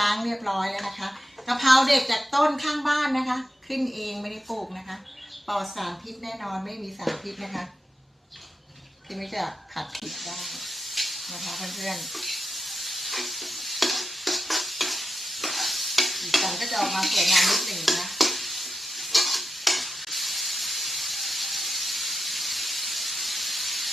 ล้างเรียบร้อยแล้วนะคะกะเพราเด็ดจากต้นข้างบ้านนะคะ ขึ้นเองไม่ได้ปลูกนะคะปลอดสารพิษแน่นอนไม่มีสารพิษนะคะที่ไม่จะขัดผิดได้นะคะเพื่อนๆสีสันก็จะออกมาสวยงามนิดหนึ่งนะ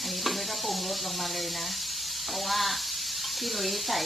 อันนี้พี่นุ้ยก็ปรุงรสลงมาเลยนะ เพราะว่า พี่นุ้ยใส่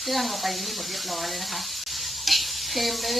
เครื่องลงไปนี่หมดเรียบร้อยเลยนะคะเค็มเลย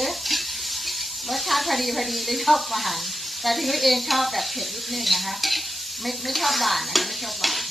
รสชาติพอดีพอดีเลยชอบหวานแต่พี่นุ้ยเองชอบแบบเผ็ดนิดนึงนะคะ ไม่ไม่ชอบหวานนะคะไม่ชอบหวาน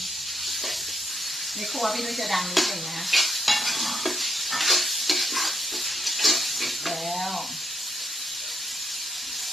ในครัวพี่นุ้ยจะดังนิดนึงนะคะแล้ว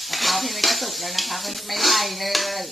กะเพราพี่นุ้ยก็สุกแล้วนะคะมันไม่ไหม้เลย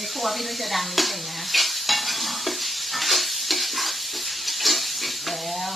ในครัวพี่นุ้ยจะดังนิดหนึ่งนะแล้ว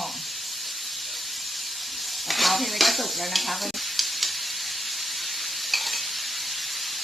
กะเพราพี่นุ้ยก็สุกแล้วนะคะ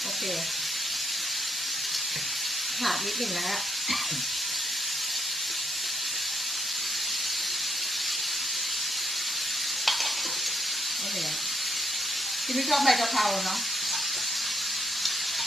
โอเคขาดนิดหนึ่งแล้วโอเคพี่นุ้ยชอบใบกะเพราเนาะ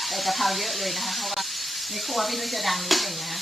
ใบกะเพราเยอะเลยนะคะเพราะว่า ในครัวพี่นุ้ยจะดังนิดหนึ่งนะ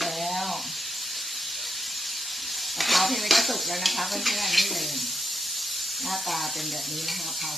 แล้วกะเพราพี่นุ้ยก็สุกแล้วนะคะเพื่อนๆนี่เลยหน้าตาเป็นแบบนี้นะคะกะเพรา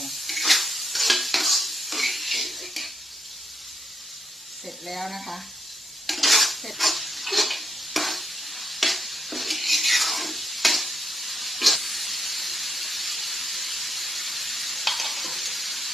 เสร็จแล้วนะคะ เสร็จ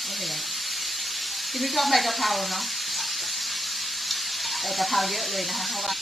โอเค พี่นุ้ย ชอบใบกะเพราเนาะใบกะเพราเยอะเลยนะคะ เพราะว่า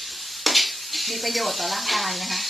มีประโยชน์ต่อร่างกายนะคะ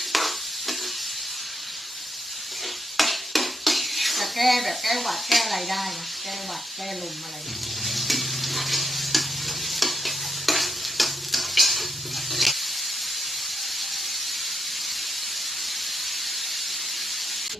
จะแก้แบบแก้หวัดแก้อะไรได้นะแก้หวัดแก้ลมอะไร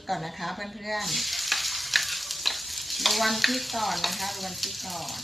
ก่อนนะคะเพื่อนๆดูวันพริกก่อนนะคะดูวันพริกก่อน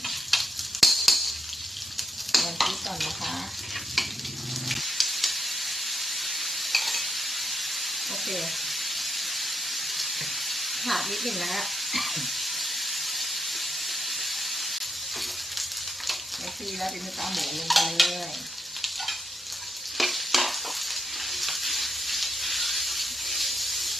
ดูวันพริกก่อนนะคะ โอเคขาดนิดหนึ่งแล้วไม่ทีแล้วเป็นตาหมูลงไปเลย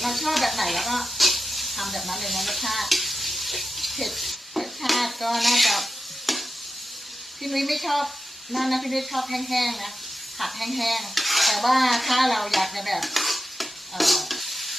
เราชอบแบบไหนแล้วก็ทำแบบนั้นเลยนะรสชาติเผ็ดรสชาติก็น่าจะ พี่นุ้ยไม่ชอบนั่นนะพี่นุ้ยชอบแห้งๆนะผัดแห้งๆ แต่ว่าถ้าเราอยากจะแบบเอ่อ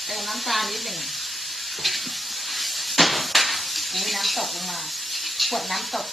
เติมน้ำตาลนิดหนึ่งนี่น้ำตกลงมาขวดน้ำตก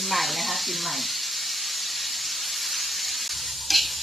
นใหม่นะคะ กินใหม่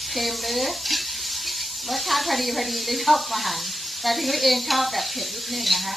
เค็มเลยรสชาติพอดีพอดีเลยชอบหวาน แต่พี่นุ้ยเองชอบแบบเผ็ดนิดนึงนะคะ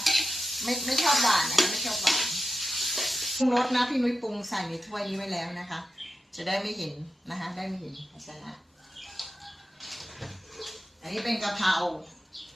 ไม่ไม่ชอบหวานนะคะไม่ชอบหวานปรุงรสนะพี่นุ้ยปรุงใส่ในถ้วยนี้ไว้แล้วนะคะ จะได้ไม่เห็นนะคะ ได้ไม่เห็นภาชนะอันนี้เป็นกะเพรา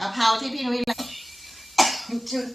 กะเพราที่พี่นุ้ยฉุน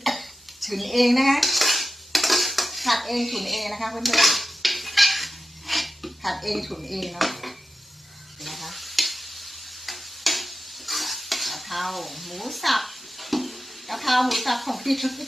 ฉุนเองนะคะผัดเองฉุนเองนะคะเพื่อนๆ ผัดเองถุนเองเนาะนะคะกะเพราหมูสับกะเพราหมูสับของพี่นุ้ย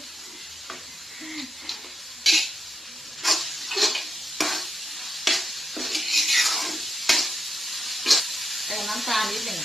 เติมน้ำตาลนิดหนึ่ง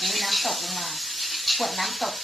นี่น้ำตกลงมาขวดน้ำตก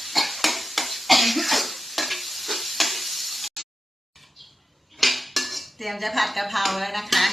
เต รียมจะผัดกะเพราแล้วนะคะ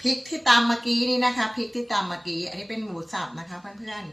พริกที่ตำเมื่อกี้นี่นะคะพริกที่ตำเมื่อกี้ อันนี้เป็นหมูสับนะคะเพื่อน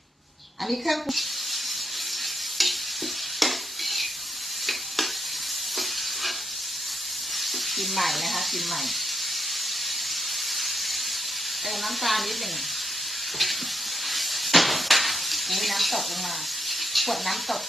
ๆ อันนี้เครื่องปรุงกินใหม่นะคะกินใหม่เติมน้ำตาลนิดหนึ่งนี่น้ำตกลงมาขวดน้ำตก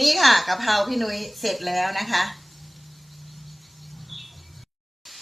นี่ค่ะกะเพราพี่นุ้ยเสร็จแล้วนะคะ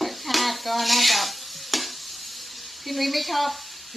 รสชาติก็น่าจะพี่นุ้ยไม่ชอบ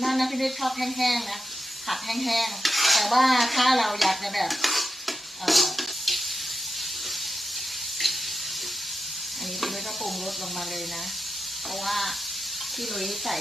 นั่นนะพี่นุ้ยชอบแห้งๆนะผัดแห้งๆแต่ว่าถ้าเราอยากจะแบบอันนี้พี่นุ้ยก็ปรุงรสลงมาเลยนะ เพราะว่าพี่นุ้ยใส่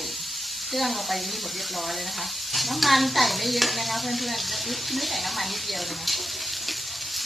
เครื่องลงไปนี่หมดเรียบร้อยเลยนะคะ น้ำมันใส่ไม่เยอะนะคะ เพื่อนๆแล้วพี่นุ้ยใส่น้ำมันนิดเดียวเลยนะ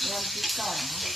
เรวมพริกก่อนนะ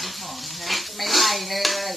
น้ำหอมนะคะไม่ไหม้เลย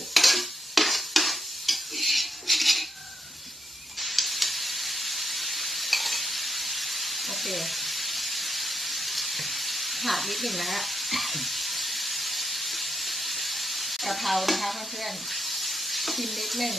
โอเคขาดนิดหนึ่งนะฮะกะเพรานะคะเพื่อนๆชิมนิดหนึ่ง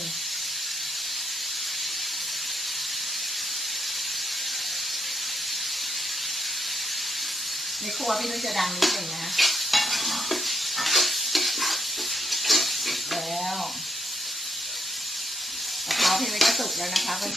ในครัวพี่นุ้ยจะดังนิดหนึ่งนะ แล้วกะเพราพี่นุ้ยก็สุกแล้วนะคะเพื่อน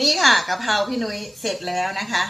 นี่ค่ะกะเพราพี่นุ้ยเสร็จแล้วนะคะ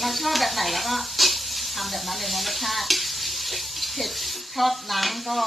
เราชอบแบบไหนแล้วก็ทำแบบนั้นเลยนะรสชาติเผ็ดชอบน้ำก็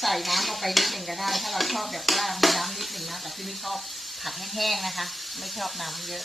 ใส่น้ำลงไปนิดหนึ่งก็ได้ ถ้าเราชอบแบบว่ามีน้ำนิดหนึ่งนะแต่ที่ไม่ชอบผัดแห้งๆนะคะ ไม่ชอบน้ำเยอะ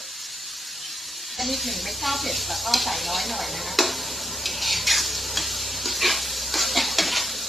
อันนิดหนึ่งไม่ชอบเผ็ดแต่ก็ใส่น้อยหน่อยนะคะ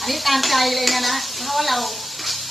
อันนี้ตามใจเลยนะนะ เพราะว่าเรา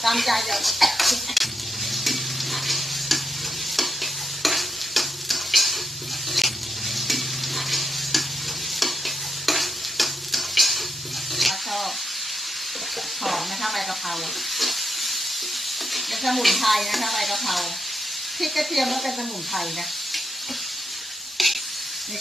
ตามใจจะถ้าชอบหอมนะคะใบกะเพราเป็นสมุนไพรนะคะใบกะเพราพริกกระเทียมก็เป็นสมุนไพรนะ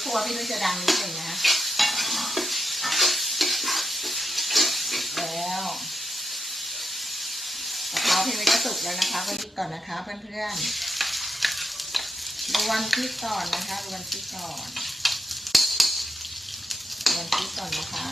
ครัวพี่นุ้ยจะดังนิดหนึ่งนะ แล้วกะเพราพี่นุ้ยก็สุกแล้วนะคะเพื่อนก่อนนะคะเพื่อนๆดูวันพริกก่อนนะคะดูวันพริกก่อนวันพริกก่อนนะคะ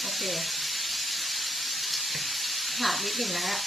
โอเคขาดนิดหนึ่งแล้ว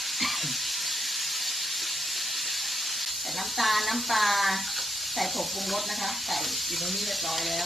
น้ำตาลน้ำปลาใส่ผงปรุงรสนะคะ ใส่อยู่ตรงนี้เรียบร้อยแล้ว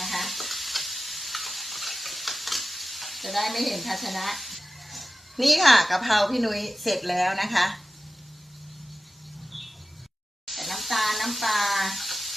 นะคะ จะได้ไม่เห็นภาชนะ นี่ค่ะกะเพราพี่นุ้ยเสร็จแล้วนะคะใส่น้ำตาลน้ำปลา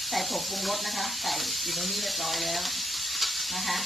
ใส่ผงปรุงรสนะคะ ใส่อยู่ตรงนี้เรียบร้อยแล้วนะคะ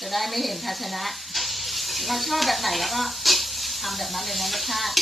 จะได้ไม่เห็นภาชนะ เราชอบแบบไหนแล้วก็ทำแบบนั้นเลยนะรสชาติ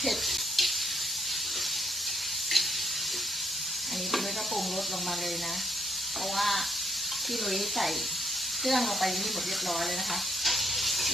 เผ็ด อันนี้พี่นุ้ยก็ปรุงรสลงมาเลย นะ เพราะว่าพี่นุ้ยใส่เครื่องลงไปนี่หมดเรียบร้อยเลยนะคะ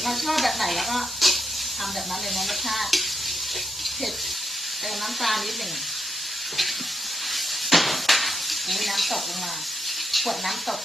เราชอบแบบไหนแล้วก็ทำแบบนั้นเลยนะรสชาติเผ็ดเติมน้ำตาลนิดหนึ่งนี่น้ำตกลงมาขวดน้ำตก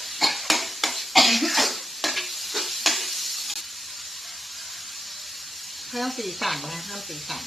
เพิ่มสีสันนะเพิ่มสีสัน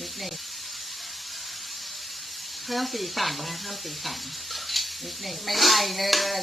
นิดหนึ่งเพิ่มสีสันนะเพิ่มสีสัน นิดหนึ่งไม่ไหม้เลย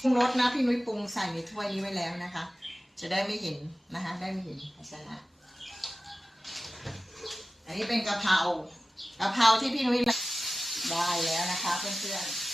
ปรุงรสนะพี่นุ้ยปรุงใส่ในถ้วยนี้ไว้แล้วนะคะ จะได้ไม่เห็นนะคะ ได้ไม่เห็นภาชนะอันนี้เป็นกะเพรากะเพราที่พี่นุ้ยได้แล้วนะคะเพื่อนๆ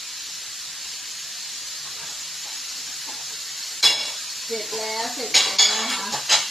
เสร็จแล้วเสร็จแล้วนะคะ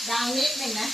ดังนิดหนึ่งนะ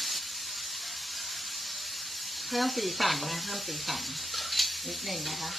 เพิ่มสีสันนะเพิ่มสีสัน นิดหนึ่งนะคะ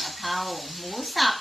กะเพราหมูสับ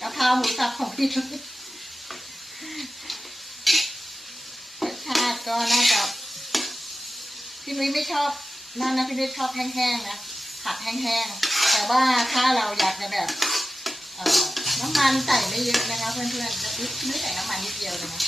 กะเพราหมูสับของพี่นุ้ยรสชาติก็น่าจะพี่นุ้ยไม่ชอบนั่นนะพี่นุ้ยชอบแห้งๆนะผัดแห้งๆแต่ว่าถ้าเราอยากจะแบบน้ำมันใส่ไม่เยอะนะคะเพื่อนๆแล้วไม่ใส่น้ำมันนิดเดียวเลยนะ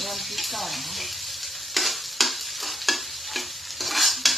รวมพริกก่อนนะ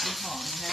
น้ำหอมนะคะ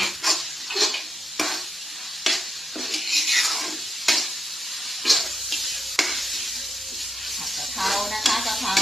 ผัดกะเพรานะคะกะเพรา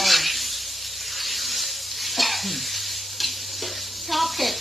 ชอบเผ็ด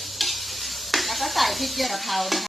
แล้วก็ใส่ พริกเยอะกะเพรานะคะ